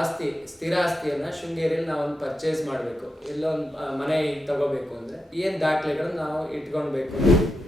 ಆಸ್ತಿ, ಸ್ಥಿರ ಆಸ್ತಿಯನ್ನ ಶೃಂಗೇರಿಯಲ್ಲಿ ಒಂದು ಪರ್ಚೇಸ್ ಮಾಡಬೇಕು. ಇಲ್ಲ ಒಂದು ಮನೆ ತಗೋಬೇಕು ಅಂದ್ರೆ ಏನ್ ದಾಖಲೆಗಳನ್ನ ನಾವು ಇಟ್ಕೊಳ್ಬೇಕು?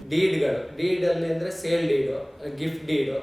ಡೀಡ್ಗಳು ಡೀಡ್ ಅಲ್ಲಿ ಅಂದ್ರೆ ಸೇಲ್ ಡೀಡು ಗಿಫ್ಟ್ ಡೀಡು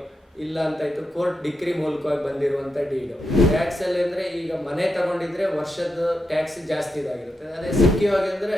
ಇಲ್ಲ ಅಂತ ಇತ್ತು ಕೋರ್ಟ್ ಡಿಗ್ರಿ ಮೂಲಕವಾಗಿ ಬಂದಿರುವಂತ ಡೀಲು ಟ್ಯಾಕ್ಸ್ ಅಲ್ಲಿ ಅಂದ್ರೆ ಈಗ ಮನೆ ತಗೊಂಡಿದ್ರೆ ವರ್ಷದ ಟ್ಯಾಕ್ಸ್ ಜಾಸ್ತಿ ಇದಾಗಿರುತ್ತೆ. ಅದೇ ಸಿಕ್ಕಿವಾಗಿ ಅಂದ್ರೆ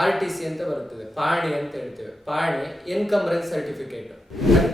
ಆರ್ ಟಿ ಸಿ ಅಂತ ಬರುತ್ತದೆ. ಪಾಣಿ ಅಂತ ಹೇಳ್ತೇವೆ. ಪಾಣಿ ಇನ್ಕಮ್ರೆನ್ಸ್ ಸರ್ಟಿಫಿಕೇಟ್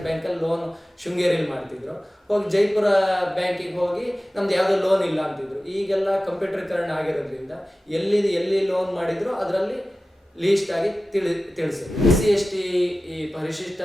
ಬ್ಯಾಂಕಲ್ಲಿ ಲೋನ್ ಶೃಂಗೇರಿಯಲ್ಲಿ ಮಾಡ್ತಿದ್ರು. ಹೋಗಿ ಜೈಪುರ ಬ್ಯಾಂಕಿಗೆ ಹೋಗಿ ನಮ್ದು ಯಾವುದೋ ಲೋನ್ ಇಲ್ಲ ಅಂತಿದ್ರು. ಈಗೆಲ್ಲ ಕಂಪ್ಯೂಟರ್ಕರಣ ಆಗಿರೋದ್ರಿಂದ ಎಲ್ಲಿ ಎಲ್ಲಿ ಲೋನ್ ಮಾಡಿದ್ರು ಅದರಲ್ಲಿ ಲೀಸ್ಟ್ ಆಗಿ ತಿಳಿ, ತಿಳಿಸಿ. ಸಿ ಎಸ್ ಟಿ ಈ ಪರಿಶಿಷ್ಟ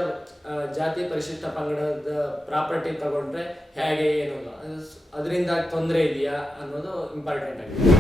ಜಾತಿ ಪರಿಶಿಷ್ಟ ಪಂಗಡದ ಪ್ರಾಪರ್ಟಿ ತಗೊಂಡ್ರೆ ಹೇಗೆ, ಏನು ಅದರಿಂದ ತೊಂದರೆ ಇದೆಯಾ ಅನ್ನೋದು ಇಂಪಾರ್ಟೆಂಟ್ ಆಗಿದೆ.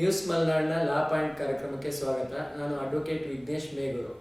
ನ್ಯೂಸ್ ಮಲ್ನಾಡ್ನ ಲಾ ಪಾಯಿಂಟ್ ಕಾರ್ಯಕ್ರಮಕ್ಕೆ ಸ್ವಾಗತ. ನಾನು ಅಡ್ವೊಕೇಟ್ ವಿಘ್ನೇಶ್ ಮೇಗೂರು.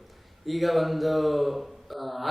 ಈಗ ಒಂದು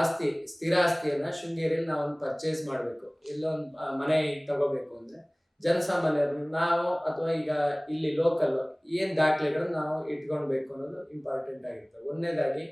ಆಸ್ತಿ, ಸ್ಥಿರ ಆಸ್ತಿಯನ್ನ ಶೃಂಗೇರಿಯಲ್ಲಿ ನಾವು ಪರ್ಚೇಸ್ ಮಾಡಬೇಕು. ಇಲ್ಲೊಂದು ಮನೆ ತಗೋಬೇಕು ಅಂದ್ರೆ ಜನಸಾಮಾನ್ಯರು ನಾವು ಅಥವಾ ಈಗ ಇಲ್ಲಿ ಲೋಕಲ್ ಏನ್ ದಾಖಲೆಗಳನ್ನ ನಾವು ಇಟ್ಕೊಳ್ಬೇಕು ಅನ್ನೋದು ಇಂಪಾರ್ಟೆಂಟ್ ಆಗಿರ್ತದೆ. ಒಂದನೇದಾಗಿ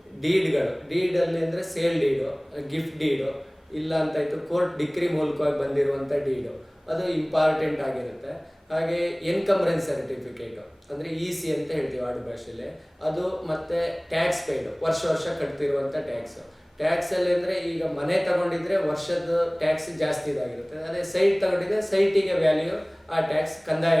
ಡೀಡ್ಗಳು. ಡೀಡ್ ಅಲ್ಲಿ ಅಂದ್ರೆ ಸೇಲ್ ಡೀಡು ಗಿಫ್ಟ್ ಡೀಡು, ಇಲ್ಲ ಅಂತ ಇತ್ತು ಕೋರ್ಟ್ ಡಿಗ್ರಿ ಮೂಲಕವಾಗಿ ಬಂದಿರುವಂತ ಡೀಡು. ಅದು ಇಂಪಾರ್ಟೆಂಟ್ ಆಗಿರುತ್ತೆ. ಹಾಗೆ ಎನ್ಕಮ್ರೆನ್ಸ್ ಸರ್ಟಿಫಿಕೇಟ್ ಅಂದ್ರೆ ಇ ಸಿ ಅಂತ ಹೇಳ್ತೀವಿ ಆಡು ಭಾಷೆಯಲ್ಲಿ ಅದು ಮತ್ತೆ ಟ್ಯಾಕ್ಸ್ ಪೇಯ್ಡ್ ವರ್ಷ ವರ್ಷ ಕಟ್ತಿರುವಂಥ ಟ್ಯಾಕ್ಸ್ ಟ್ಯಾಕ್ಸ್ ಅಂದರೆ ಈಗ ಮನೆ ತಗೊಂಡಿದ್ರೆ ವರ್ಷದ ಟ್ಯಾಕ್ಸ್ ಜಾಸ್ತಿ ಇದಾಗಿರುತ್ತೆ. ಅದೇ ಸೈಟ್ ತಗೊಂಡಿದ್ರೆ ಸೈಟಿಗೆ ವ್ಯಾಲ್ಯೂ ಆ ಟ್ಯಾಕ್ಸ್ ಕಂದಾಯ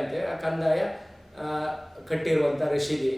ಅಂತೇವೆ ಆ ಕಂದಾಯ ಕಟ್ಟಿರುವಂಥ ರಶೀದಿ.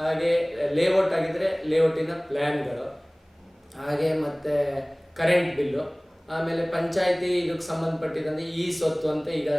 ಹಾಗೆ ಲೇಔಟ್ ಆಗಿದ್ರೆ ಲೇಔಟಿನ ಪ್ಲ್ಯಾನ್ಗಳು ಹಾಗೆ ಮತ್ತೆ ಕರೆಂಟ್ ಬಿಲ್ಲು ಆಮೇಲೆ ಪಂಚಾಯತಿ ಇದಕ್ಕೆ ಸಂಬಂಧಪಟ್ಟಿದ್ದಂತೆ ಈ ಸ್ವತ್ತು ಅಂತ ಈಗ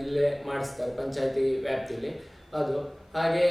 ಇಲ್ಲೇ ಮಾಡಿಸ್ತಾರೆ ಪಂಚಾಯತಿ ವ್ಯಾಪ್ತಿಯಲ್ಲಿ ಅದು. ಹಾಗೆ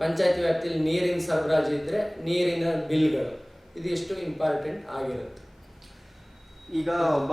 ಪಂಚಾಯತಿ ವ್ಯಾಪ್ತಿಯಲ್ಲಿ ನೀರಿನ ಸರಬರಾಜು ಇದ್ರೆ ನೀರಿನ ಬಿಲ್ಗಳು. ಇದಿಷ್ಟು ಇಂಪಾರ್ಟೆಂಟ್ ಆಗಿರುತ್ತೆ. ಈಗ ಒಬ್ಬ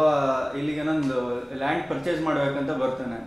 ಇಲ್ಲಿಗೆ ನಂದು ಲ್ಯಾಂಡ್ ಪರ್ಚೇಸ್ ಮಾಡ್ಬೇಕಂತ ಬರ್ತಾನೆ.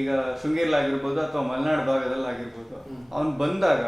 ಈಗ ಶೃಂಗೇರಿ ಆಗಿರ್ಬೋದು ಅಥವಾ ಮಲೆನಾಡು ಭಾಗದಲ್ಲಿ ಆಗಿರ್ಬೋದು ಅವ್ನು ಬಂದಾಗ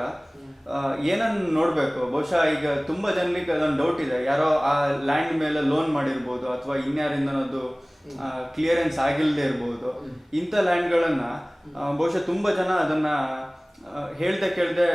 ಏನನ್ನ ನೋಡ್ಬೇಕು? ಬಹುಶಃ ಈಗ ತುಂಬಾ ಜನರಿಗೆ ಅದೊಂದು ಡೌಟ್ ಇದೆ. ಯಾರೋ ಆ ಲ್ಯಾಂಡ್ ಮೇಲೆ ಲೋನ್ ಮಾಡಿರ್ಬೋದು ಅಥವಾ ಇನ್ಯಾರಿಂದನದು ಕ್ಲಿಯರೆನ್ಸ್ ಆಗಿಲ್ಲದೆ ಇರ್ಬೋದು. ಇಂಥ ಲ್ಯಾಂಡ್ಗಳನ್ನ ಬಹುಶಃ ತುಂಬಾ ಜನ ಅದನ್ನ ಹೇಳ್ದೆ ಕೇಳ್ದೆ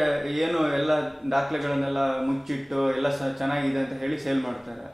ಏನು ಎಲ್ಲ ದಾಖಲೆಗಳನ್ನೆಲ್ಲ ಮುಚ್ಚಿಟ್ಟು ಎಲ್ಲ ಚೆನ್ನಾಗಿದೆ ಅಂತ ಹೇಳಿ ಸೇಲ್ ಮಾಡ್ತಾರೆ.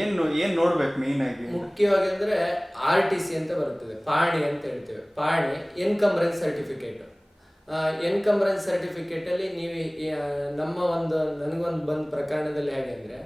ಏನು ಏನ್ ನೋಡ್ಬೇಕು ಮೇನ್ ಆಗಿ? ಮುಖ್ಯವಾಗಿ ಅಂದ್ರೆ ಆರ್ ಟಿ ಸಿ ಅಂತ ಬರುತ್ತದೆ. ಪಾಣಿ ಅಂತ ಹೇಳ್ತೇವೆ. ಪಾಣಿ ಎನ್ಕಂಬ್ರೆನ್ಸ್ ಸರ್ಟಿಫಿಕೇಟ್ ಎನ್ಕಂಬ್ರೆನ್ಸ್ ಸರ್ಟಿಫಿಕೇಟ್ ಅಲ್ಲಿ ನೀವು ನಮ್ಮ ಒಂದು, ನನಗೊಂದು ಬಂದ ಪ್ರಕರಣದಲ್ಲಿ ಹೇಗೆ ಅಂದ್ರೆ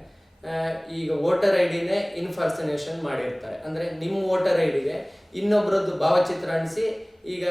ಈಗ ವೋಟರ್ ಐ ಡಿನೇ ಇನ್ಫರ್ಸನೇಷನ್ ಮಾಡಿರ್ತಾರೆ. ಅಂದರೆ ನಿಮ್ಮ ವೋಟರ್ ಐ ಡಿಗೆ ಇನ್ನೊಬ್ರದ್ದು ಭಾವಚಿತ್ರ ಅಣಿಸಿ ಈಗ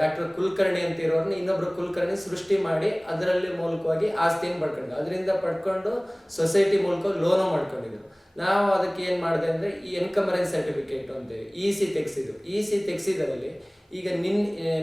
ಡಾಕ್ಟರ್ ಕುಲಕರ್ಣಿ ಅಂತ ಇರೋರ್ನ ಇನ್ನೊಬ್ರು ಕುಲಕರ್ಣಿ ಸೃಷ್ಟಿ ಮಾಡಿ ಅದರಲ್ಲಿ ಮೂಲಕವಾಗಿ ಆಸ್ತಿಯನ್ನು ಪಡ್ಕೊಂಡು ಅದರಿಂದ ಪಡ್ಕೊಂಡು ಸೊಸೈಟಿ ಮೂಲಕ ಲೋನು ಮಾಡ್ಕೊಂಡಿದ್ರು. ನಾವು ಅದಕ್ಕೆ ಏನು ಮಾಡಿದೆ ಅಂದರೆ ಈ ಎನ್ಕಮರೆನ್ಸ್ ಸರ್ಟಿಫಿಕೇಟ್ ಅಂತೇಳಿ ಇ ಸಿ ತೆಗೆಸಿದ್ರು ಇ ಸಿ ತೆಗೆಸಿದ್ರಲ್ಲಿ ಈಗ ನಿನ್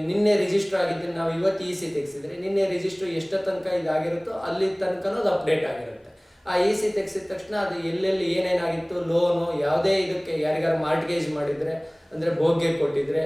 ನಿನ್ನೆ ರಿಜಿಸ್ಟರ್ ಆಗಿದ್ದು ನಾವು ಇವತ್ತು ಇ ಸಿ ತೆಗೆಸಿದ್ರೆ ನಿನ್ನೆ ರಿಜಿಸ್ಟರ್ ಎಷ್ಟೋ ತನಕ ಇದಾಗಿರುತ್ತೋ ಅಲ್ಲಿ ತನಕ ಅದು ಅಪ್ಡೇಟ್ ಆಗಿರುತ್ತೆ. ಆ ಇ ಸಿ ತೆಗ್ಸಿದ ತಕ್ಷಣ ಅದು ಎಲ್ಲೆಲ್ಲಿ ಏನೇನಾಗಿತ್ತು ಲೋನು ಯಾವುದೇ ಇದಕ್ಕೆ ಯಾರಿಗಾರು ಮಾರ್ಟ್ಗೇಜ್ ಮಾಡಿದ್ರೆ, ಅಂದ್ರೆ ಭೋಗ್ಯ ಕೊಟ್ಟಿದ್ರೆ,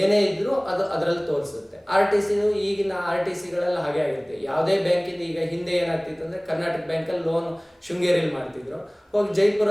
ಏನೇ ಇದ್ದರೂ ಅದು ಅದರಲ್ಲಿ ತೋರಿಸುತ್ತೆ. ಆರ್ ಟಿ ಸಿನು ಈಗಿನ ಆರ್ ಟಿ ಸಿಗಳೆಲ್ಲ ಹಾಗೆ ಆಗುತ್ತೆ ಯಾವುದೇ ಬ್ಯಾಂಕಿಂದ ಈಗ ಹಿಂದೆ ಏನಾಗ್ತಿತ್ತು ಅಂದ್ರೆ ಕರ್ನಾಟಕ ಬ್ಯಾಂಕಲ್ಲಿ ಲೋನ್ ಶೃಂಗೇರಿಯಲ್ಲಿ ಮಾಡ್ತಿದ್ರು. ಹೋಗಿ ಜೈಪುರ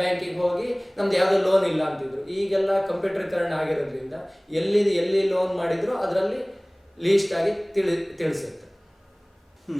ಬ್ಯಾಂಕಿಗೆ ಹೋಗಿ ನಮ್ದು ಯಾವುದೋ ಲೋನ್ ಇಲ್ಲ ಅಂತಿದ್ರು. ಈಗೆಲ್ಲ ಕಂಪ್ಯೂಟರ್ಕರಣ ಆಗಿರೋದ್ರಿಂದ ಎಲ್ಲಿ ಎಲ್ಲಿ ಲೋನ್ ಮಾಡಿದ್ರು ಅದರಲ್ಲಿ ಲೀಸ್ಟ್ ಆಗಿ ತಿಳಿ, ತಿಳಿಸುತ್ತೆ.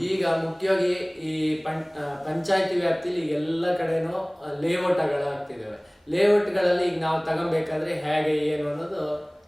ಈಗ ಮುಖ್ಯವಾಗಿ ಈ ಪಂ ಪಂಚಾಯತಿ ವ್ಯಾಪ್ತಿಲಿ ಎಲ್ಲ ಕಡೆನೂ ಲೇಔಟ್ಗಳಾಗ್ತಿದ್ದಾವೆ ಲೇಔಟ್ಗಳಲ್ಲಿ ಈಗ ನಾವು ತಗೊಬೇಕಾದ್ರೆ ಹೇಗೆ, ಏನು ಅನ್ನೋದು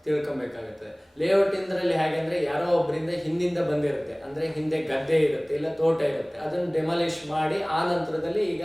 ತಿಳ್ಕೊಬೇಕಾಗುತ್ತೆ. ಲೇಔಟ್ ಇಂದ್ರಲ್ಲಿ ಹೇಗೆ ಅಂದ್ರೆ ಯಾರೋ ಒಬ್ಬರಿಂದ ಹಿಂದಿಂದ ಬಂದಿರುತ್ತೆ. ಅಂದ್ರೆ ಹಿಂದೆ ಗದ್ದೆ ಇರುತ್ತೆ, ಇಲ್ಲ ತೋಟ ಇರುತ್ತೆ. ಅದನ್ನ ಡೆಮಾಲಿಷ್ ಮಾಡಿ ಆ ನಂತರದಲ್ಲಿ ಈಗ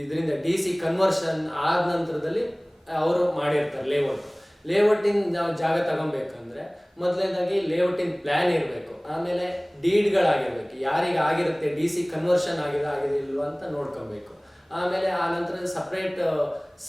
ಇದರಿಂದ ಡಿ ಸಿ ಕನ್ವರ್ಷನ್ ಆದ ನಂತರದಲ್ಲಿ ಅವರು ಮಾಡಿರ್ತಾರೆ ಲೇಔಟ್. ಲೇಔಟಿನ ನಾವು ಜಾಗ ತಗೊಬೇಕಂದ್ರೆ ಮೊದಲನೇದಾಗಿ ಲೇಔಟಿನ ಪ್ಲಾನ್ ಇರಬೇಕು. ಆಮೇಲೆ ಡೀಡ್ಗಳಾಗಿರ್ಬೇಕು ಯಾರಿಗೆ ಆಗಿರುತ್ತೆ ಡಿ ಸಿ ಕನ್ವರ್ಷನ್ ಆಗಿದೆ ಆಗಿದೆ ಇಲ್ವಾ ಅಂತ ನೋಡ್ಕೊಬೇಕು. ಆಮೇಲೆ ಆ ನಂತರ ಸಪ್ರೇಟ್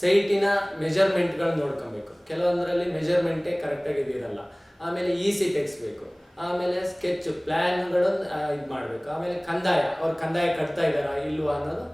ಸೈಟಿನ ಮೆಜರ್ಮೆಂಟ್ಗಳನ್ನ ನೋಡ್ಕೊಬೇಕು. ಕೆಲವೊಂದರಲ್ಲಿ ಮೆಜರ್ಮೆಂಟೇ ಕರೆಕ್ಟಾಗಿ ಇದಿರಲ್ಲ. ಆಮೇಲೆ ಇ ಸಿ ತೆಗಿಸ್ಬೇಕು. ಆಮೇಲೆ ಸ್ಕೆಚ್ ಪ್ಲ್ಯಾನ್ಗಳನ್ನು ಇದು ಮಾಡಬೇಕು ಆಮೇಲೆ ಕಂದಾಯ, ಅವ್ರು ಕಂದಾಯ ಕಟ್ತಾ ಇದ್ದಾರಾ, ಇಲ್ವಾ ಅನ್ನೋದು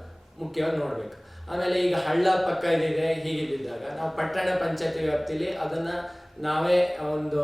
ಮುಖ್ಯವಾಗಿ ನೋಡ್ಬೇಕು. ಆಮೇಲೆ ಈಗ ಹಳ್ಳ ಪಕ್ಕ ಇದಿದೆ ಹೀಗಿದ್ದಾಗ ನಾವು ಪಟ್ಟಣ ಪಂಚಾಯತಿ ವ್ಯಾಪ್ತಿಲಿ ಅದನ್ನ ನಾವೇ ಒಂದು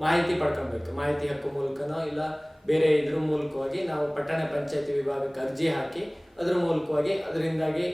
ಮಾಹಿತಿ ಪಡ್ಕೊಬೇಕು. ಮಾಹಿತಿ ಹಕ್ಕು ಮೂಲಕನೋ ಇಲ್ಲ ಬೇರೆ ಇದ್ರ ಮೂಲಕವಾಗಿ ನಾವು ಪಟ್ಟಣ ಪಂಚಾಯತಿ ವಿಭಾಗಕ್ಕೆ ಅರ್ಜಿ ಹಾಕಿ ಅದ್ರ ಮೂಲಕವಾಗಿ ಅದರಿಂದಾಗಿ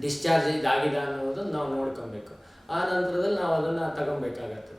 ಡಿಸ್ಚಾರ್ಜ್ ಇದಾಗಿದೆ ಅನ್ನೋದು ನಾವು ನೋಡ್ಕೊಬೇಕು. ಆ ನಂತರದಲ್ಲಿ ನಾವು ಅದನ್ನ ತಗೊಬೇಕಾಗತ್ತೆ.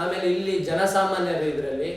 ಆಮೇಲೆ ಇಲ್ಲಿ ಜನಸಾಮಾನ್ಯರ ಇದರಲ್ಲಿ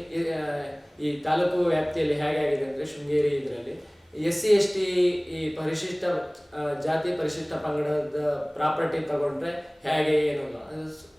ಈ ತಾಲೂಕು ವ್ಯಾಪ್ತಿಯಲ್ಲಿ ಹೇಗಾಗಿದೆ ಅಂದರೆ ಶೃಂಗೇರಿ ಇದರಲ್ಲಿ ಎಸ್ ಸಿ ಎಸ್ ಟಿ ಈ ಪರಿಶಿಷ್ಟ ಜಾತಿ ಪರಿಶಿಷ್ಟ ಪಂಗಡದ ಪ್ರಾಪರ್ಟಿ ತಗೊಂಡ್ರೆ ಹೇಗೆ, ಏನು?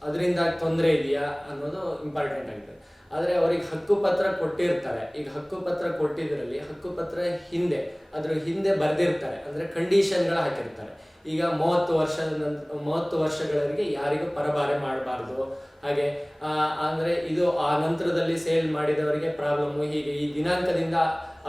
ಅದರಿಂದ ತೊಂದರೆ ಇದೆಯಾ ಅನ್ನೋದು ಇಂಪಾರ್ಟೆಂಟ್ ಆಗಿದೆ. ಆದರೆ ಅವ್ರಿಗೆ ಹಕ್ಕುಪತ್ರ ಕೊಟ್ಟಿರ್ತಾರೆ. ಈಗ ಹಕ್ಕುಪತ್ರ ಕೊಟ್ಟಿದ್ರಲ್ಲಿ ಹಕ್ಕುಪತ್ರ ಹಿಂದೆ, ಅದ್ರ ಹಿಂದೆ ಬರೆದಿರ್ತಾರೆ. ಅಂದರೆ ಕಂಡೀಷನ್ಗಳು ಹಾಕಿರ್ತಾರೆ. ಈಗ ಮೂವತ್ತು ವರ್ಷದ ನಂತರ ಮೂವತ್ತು ವರ್ಷಗಳವರೆಗೆ ಯಾರಿಗೂ ಪರಭಾರೆ ಮಾಡಬಾರ್ದು. ಹಾಗೆ ಅಂದರೆ ಅಂದ್ರೆ ಇದು ಆ ನಂತರದಲ್ಲಿ ಸೇಲ್ ಮಾಡಿದವರಿಗೆ ಪ್ರಾಬ್ಲಮ್ ಹೀಗೆ ಈ ದಿನಾಂಕದಿಂದ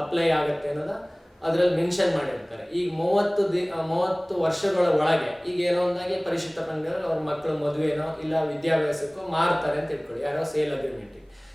ಅಪ್ಲೈ ಆಗುತ್ತೆ ಅನ್ನೋದ ಅದ್ರಲ್ಲಿ ಮೆನ್ಷನ್ ಮಾಡಿರ್ತಾರೆ. ಈಗ ಮೂವತ್ತು ದಿ ಮೂವತ್ತು ವರ್ಷಗಳ ಒಳಗೆ ಈಗ ಏನೋ ಒಂದಾಗಿ ಪರಿಶಿಷ್ಟ ಪಂಗಡ ಅವ್ರ ಮಕ್ಕಳು ಮದುವೆನೋ ಇಲ್ಲ ವಿದ್ಯಾಭ್ಯಾಸಕ್ಕೋ ಮಾರ್ತಾರೆ ಅಂತ ಇಟ್ಕೊಳ್ಳಿ. ಯಾರೋ ಸೇಲ್ ಅಗ್ರಿಮೆಂಟ್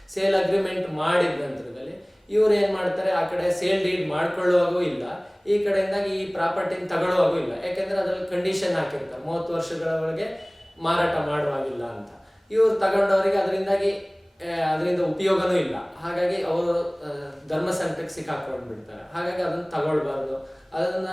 ಸೇಲ್ ಅಗ್ರಿಮೆಂಟ್ ಮಾಡಿದ ನಂತರದಲ್ಲಿ ಇವ್ರು ಏನು ಮಾಡ್ತಾರೆ? ಆ ಕಡೆ ಸೇಲ್ ಡೀಡ್ ಮಾಡ್ಕೊಳ್ಳುವಾಗೂ ಇಲ್ಲ. ಈ ಕಡೆಯಿಂದಾಗಿ ಈ ಪ್ರಾಪರ್ಟಿನ ತಗೊಳ್ಳುವಾಗೂ ಇಲ್ಲ. ಯಾಕೆಂದ್ರೆ ಅದ್ರಲ್ಲಿ ಕಂಡೀಷನ್ ಹಾಕಿರ್ತಾರೆ. ಮೂವತ್ತು ವರ್ಷಗಳವರೆಗೆ ಮಾರಾಟ ಮಾಡುವಾಗಿಲ್ಲ ಅಂತ. ಇವ್ರು ತಗೊಂಡವರಿಗೆ ಅದರಿಂದಾಗಿ ಅದರಿಂದ ಉಪಯೋಗನೂ ಇಲ್ಲ. ಹಾಗಾಗಿ ಅವರು ಧರ್ಮ ಸಂಕಟಕ್ಕೆ ಸಿಕ್ಕಾಕೊಂಡು ಬಿಡ್ತಾರೆ ಹಾಗಾಗಿ ಅದನ್ನು ತಗೊಳ್ಬಾರ್ದು. ಅದನ್ನ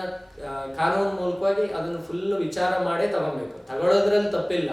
ಕಾನೂನು ಮೂಲಕವಾಗಿ ಅದನ್ನು ಫುಲ್ ವಿಚಾರ ಮಾಡಿ ತಗೊಬೇಕು. ತಗೊಳ್ಳೋದ್ರಲ್ಲಿ ತಪ್ಪಿಲ್ಲ.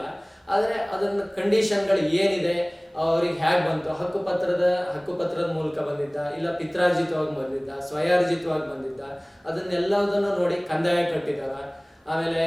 ಆದರೆ ಅದನ್ನ ಕಂಡೀಷನ್ಗಳು ಏನಿದೆ, ಅವ್ರಿಗೆ ಹೇಗೆ ಬಂತು? ಹಕ್ಕುಪತ್ರದ ಹಕ್ಕುಪತ್ರದ ಮೂಲಕ ಬಂದಿದ್ದ, ಇಲ್ಲ ಪಿತ್ರಾರ್ಜಿತವಾಗಿ ಬಂದಿದ್ದ, ಸ್ವಯಾರ್ಜಿತವಾಗಿ ಬಂದಿದ್ದ, ಅದನ್ನೆಲ್ಲದನ್ನು ನೋಡಿ ಕಂದಾಯ ಕಟ್ಟಿದಾರ. ಆಮೇಲೆ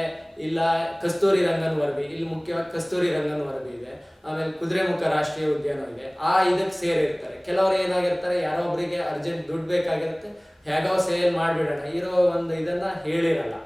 ಇಲ್ಲ ಕಸ್ತೂರಿ ರಂಗನ್ ವರದಿ, ಇಲ್ಲಿ ಮುಖ್ಯವಾಗಿ ಕಸ್ತೂರಿ ರಂಗನ್ ವರದಿ ಇದೆ, ಆಮೇಲೆ ಕುದುರೆಮುಖ ರಾಷ್ಟ್ರೀಯ ಉದ್ಯಾನ ಇದೆ, ಆ ಇದಕ್ಕೆ ಸೇರಿರ್ತಾರೆ. ಕೆಲವರು ಏನಾಗಿರ್ತಾರೆ, ಯಾರೋ ಒಬ್ಬರಿಗೆ ಅರ್ಜೆಂಟ್ ದುಡ್ಡು ಬೇಕಾಗಿರುತ್ತೆ, ಹೇಗೋ ಸೇಲ್ ಮಾಡಿಬಿಡೋಣ, ಇರೋ ಒಂದು ಇದನ್ನ ಹೇಳಿರಲ್ಲ.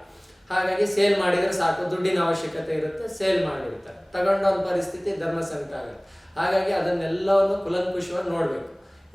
ಹಾಗಾಗಿ ಸೇಲ್ ಮಾಡಿದರೆ ಸಾಕು, ದುಡ್ಡಿನ ಅವಶ್ಯಕತೆ ಇರುತ್ತೆ, ಸೇಲ್ ಮಾಡಿರ್ತಾರೆ. ತಗೊಂಡ ಒಂದು ಪರಿಸ್ಥಿತಿ ಧರ್ಮ ಸಂಕಟ ಆಗುತ್ತೆ ಹಾಗಾಗಿ ಅದನ್ನೆಲ್ಲವನ್ನು ಕುಲಂಕುಷವಾಗಿ ನೋಡ್ಬೇಕು.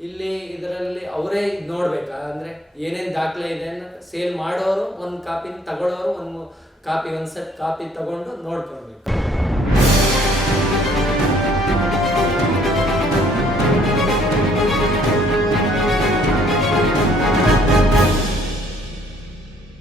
ಇಲ್ಲಿ ಇದರಲ್ಲಿ ಅವರೇ ನೋಡ್ಬೇಕಾ? ಅಂದ್ರೆ ಏನೇನು ದಾಖಲೆ ಇದೆ ಸೇಲ್ ಮಾಡೋರು, ಒಂದು ಕಾಪಿನ ತಗೊಳ್ಳೋರು ಒಂದು ಕಾಪಿ ಒಂದು ಸೆಟ್ ಕಾಪಿ ತಗೊಂಡು ನೋಡ್ಕೊಳ್ಬೇಕು.